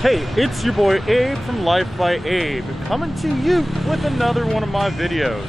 Hey, it's your boy Abe from Life by Abe, coming to you with another one of my videos.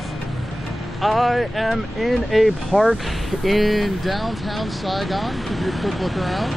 I am in a park in downtown Saigon. Give you a quick look around.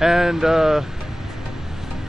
And uh,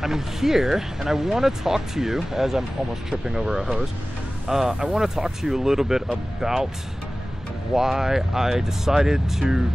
I'm here and I want to talk to you, as I'm almost tripping over a hose, uh, I want to talk to you a little bit about why I decided to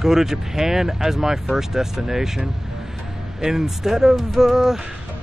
go to Japan as my first destination instead of uh,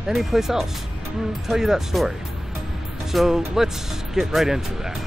any place else. I'll tell you that story. So let's get right into that.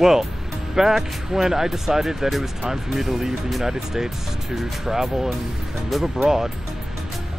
Well, back when I decided that it was time for me to leave the United States to travel and, and live abroad,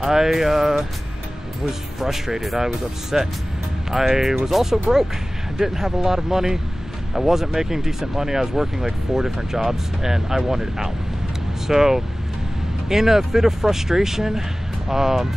I uh, was frustrated. I was upset. I was also broke. I didn't have a lot of money. I wasn't making decent money. I was working like four different jobs and I wanted out. So, in a fit of frustration, um,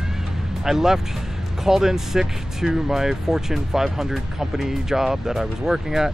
I left, called in sick to my Fortune 500 company job that I was working at,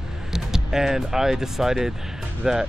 and I decided that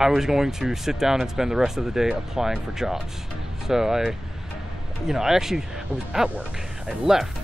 I was going to sit down and spend the rest of the day applying for jobs. So I, you know, I actually I was at work. I left.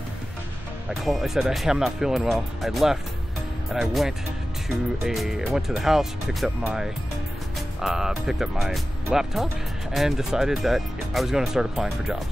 I called. I said, "Hey, I'm not feeling well." I left and I went to a I went to the house, picked up my uh, picked up my laptop, and decided that I was going to start applying for jobs.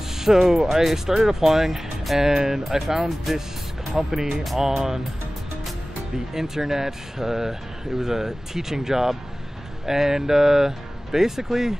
So I started applying, and I found this company on the internet. Uh, it was a teaching job, and uh, basically,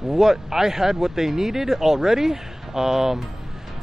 what I had what they needed already. Um,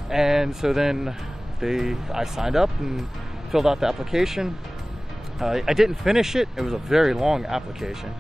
and so then they I signed up and filled out the application. Uh, I didn't finish it. It was a very long application.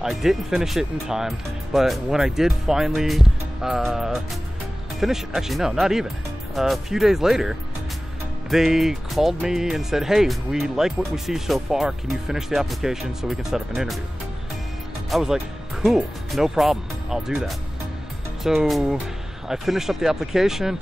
I didn't finish it in time, but when I did finally uh, finish it, actually no, not even. a few days later, they called me and said, "Hey, we like what we see so far. Can you finish the application so we can set up an interview?" I was like, "Cool, no problem. I'll do that." So I finished up the application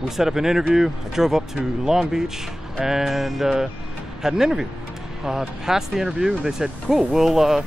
we set up an interview. I drove up to Long Beach and uh, had an interview. Uh, passed the interview. They said, "Cool, we'll uh,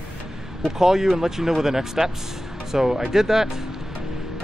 we'll call you and let you know what the next steps." So I did that,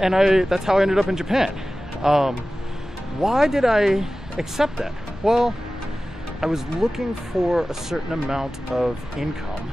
and I that's how I ended up in Japan. Um, why did I accept that? Well, I was looking for a certain amount of income,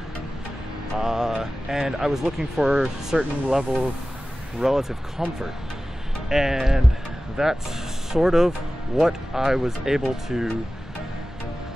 uh, and I was looking for a certain level of relative comfort, and that's sort of what I was able to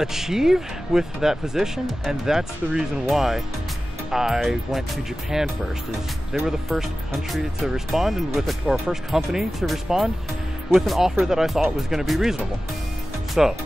achieve with that position, and that's the reason why I went to Japan first. Is they were the first country to respond and with a, or first company to respond with an offer that I thought was going to be reasonable. So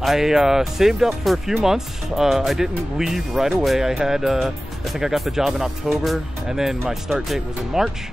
I uh, saved up for a few months. Uh, I didn't leave right away. I had uh, I think I got the job in October, and then my start date was in March.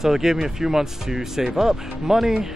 So it gave me a few months to save up money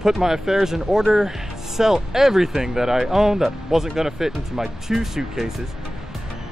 put my affairs in order, sell everything that I owned that wasn't going to fit into my two suitcases,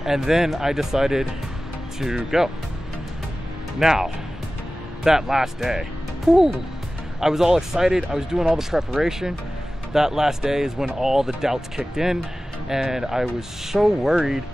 and then I decided to go. Now, that last day, whew, I was all excited. I was doing all the preparation. That last day is when all the doubts kicked in, and I was so worried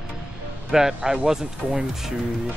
that I wasn't going to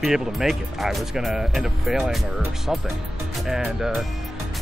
be able to make it. I was going to end up failing or something. And uh,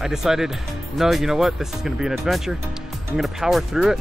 I decided, no, you know what? This is going to be an adventure. I'm going to power through it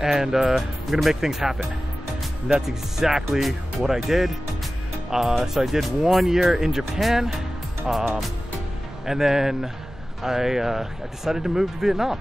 and uh, I'm going to make things happen. And that's exactly what I did. Uh, so I did one year in Japan um, and then I, uh, I decided to move to Vietnam.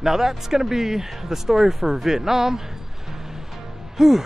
Now that's going to be the story for Vietnam. Whew,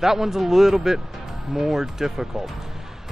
that one's a little bit more difficult.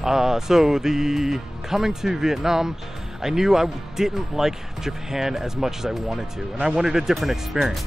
Uh, so the coming to Vietnam I knew I didn't like Japan as much as I wanted to, and I wanted a different experience.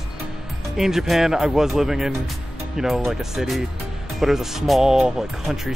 In Japan, I was living in, you know, like a city, but it was a small, like country,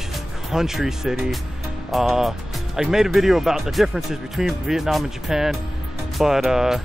country city. Uh, I made a video about the differences between Vietnam and Japan, but uh,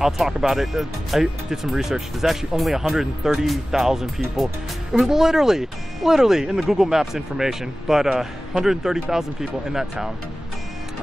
I'll talk about it. Uh, I did some research. There's actually only 130,000 people. It was literally, literally in the Google Maps information, but uh, 130,000 people in that town.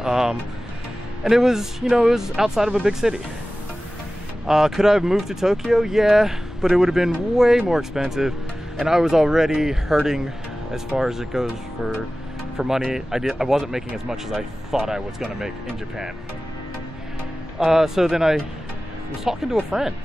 Um, and it was, you know, it was outside of a big city. Uh, could I have moved to Tokyo? Yeah, but it would have been way more expensive, and I was already hurting as far as it goes for for money. I did I wasn't making as much as I thought I was going to make in Japan. Uh, so then I was talking to a friend.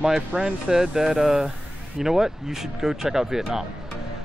My friend said that uh, you know what, you should go check out Vietnam.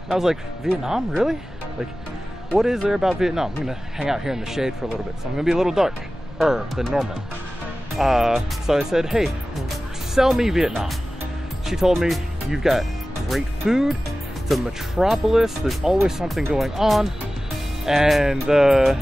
And I was like, Vietnam, really? Like, what is there about Vietnam? I'm gonna hang out here in the shade for a little bit, so I'm gonna be a little darker than normal. Uh, so I said, hey, sell me Vietnam. She told me, you've got great food, it's a metropolis, there's always something going on, and uh,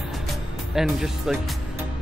and just like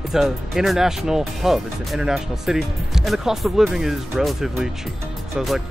it's an international hub, it's an international city, and the cost of living is relatively cheap. So I was like,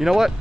you know what?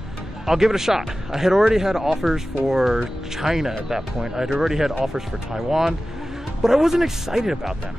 I'll give it a shot. I had already had offers for China at that point. I'd already had offers for Taiwan, but I wasn't excited about them.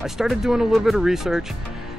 I started doing a little bit of research.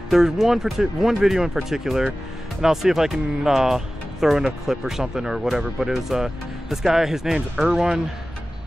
There's one one video in particular, and I'll see if I can uh, throw in a clip or something or whatever. But it was uh, this guy. His name's Erwan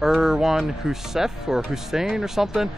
Erwan Heussaff or Hussein or something.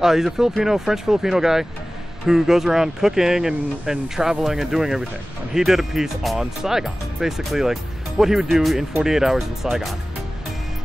Uh, he's a Filipino, French Filipino guy who goes around cooking and, and traveling and doing everything. And he did a piece on Saigon, basically like what he would do in 48 hours in Saigon.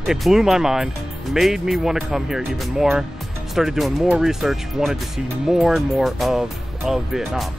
It blew my mind, made me want to come here even more started doing more research, wanted to see more and more of, of Vietnam.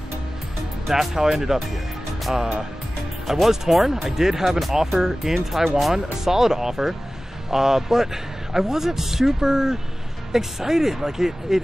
That's how I ended up here. Uh, I was torn. I did have an offer in Taiwan, a solid offer, uh, but I wasn't super excited. Like it, it,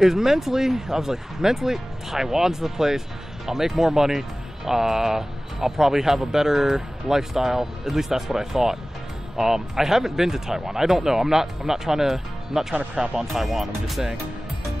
it was mentally, I was like, mentally, Taiwan's the place. I'll make more money. Uh, I'll probably have a better lifestyle. At least that's what I thought. Um, I haven't been to Taiwan. I don't know. I'm not. I'm not trying to. I'm not trying to crap on Taiwan. I'm just saying,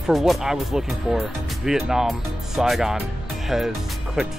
for what I was looking for, Vietnam, Saigon has clicked,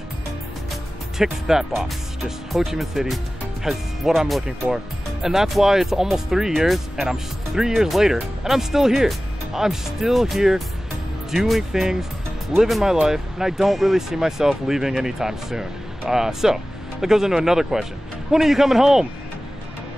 ticked that box. Just Ho Chi Minh City has what I'm looking for, and that's why it's almost three years, and I'm three years later, and I'm still here. I'm still here, doing things, living my life, and I don't really see myself leaving anytime soon. Uh, so that goes into another question: When are you coming home?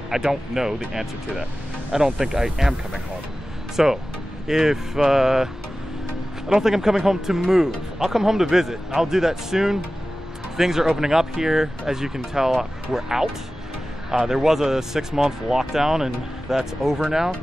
I don't know the answer to that. I don't think I am coming home. So, if uh, I don't think I'm coming home to move, I'll come home to visit. I'll do that soon. Things are opening up here. As you can tell, we're out. Uh, there was a six month lockdown and that's over now.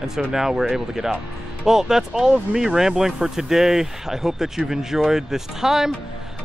And so now we're able to get out. Well, that's all of me rambling for today. I hope that you've enjoyed this time.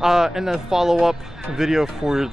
Uh, and the follow up video for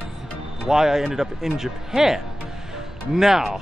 why I ended up in Japan. Now,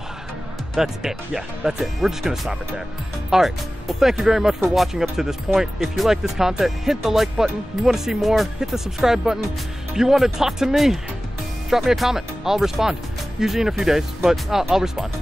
that's it. Yeah, that's it. We're just gonna stop it there. All right. Well, thank you very much for watching up to this point. If you like this content, hit the like button. You wanna see more, hit the subscribe button. If you wanna talk to me, drop me a comment. I'll respond. Usually in a few days, but uh, I'll respond.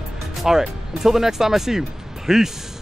All right. Until the next time I see you, peace.